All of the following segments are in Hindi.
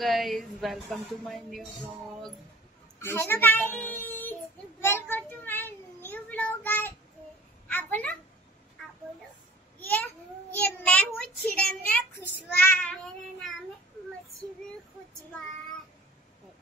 guys, welcome to my new vlog. Hello guys welcome to my new vlog आप बोलो आप बोलो ये ये मैं हूँ छिड़मना खुशवा मेरा नाम है मछली खुशवा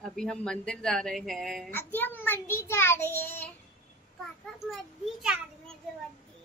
अभी हम मंदिर जा रहे हैं। अभी हम मंदिर जा रहे हैं। पापा मंडी जा रहे हैं मंडी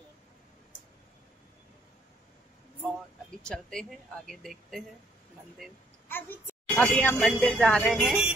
और अभी चलते हैं आगे देखते हैं मंदिर। अभी अभी हम मंदिर जा रहे हैं।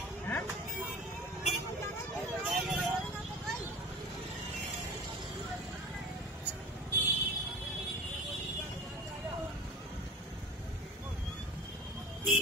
अभी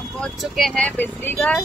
हम पहुँच चुके हैं बिजलीगढ़।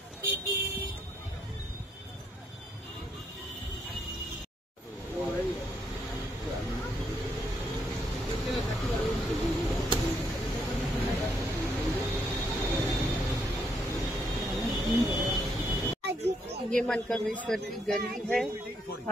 ये मनकामेश्वर की गली है।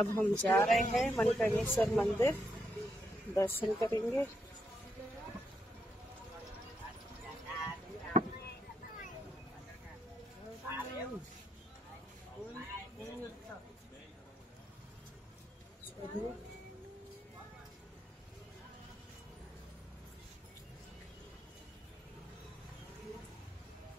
अब हम जा रहे हैं मनकामेश्वर मंदिर। दर्शन करेंगे।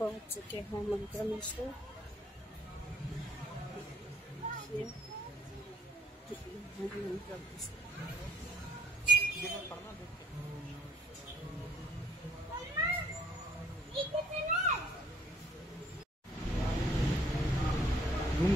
पहुँच चुके हैं ये मनकामेश्वर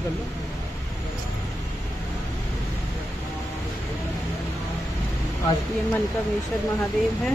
कर लो ये मनकामेश्वर महादेव है।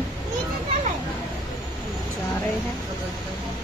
जा रहे हैं।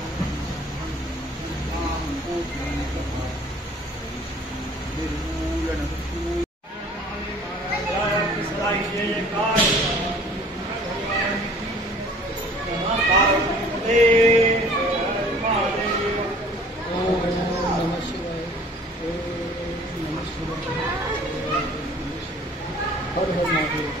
home now.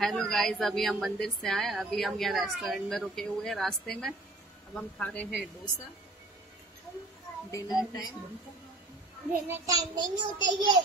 हेलो गाइस, अभी हम मंदिर से आए अभी हम यहाँ रेस्टोरेंट में रुके हुए हैं रास्ते में। अब हम खा रहे हैं dosa. Dinner time. Dinner time नहीं होता ये।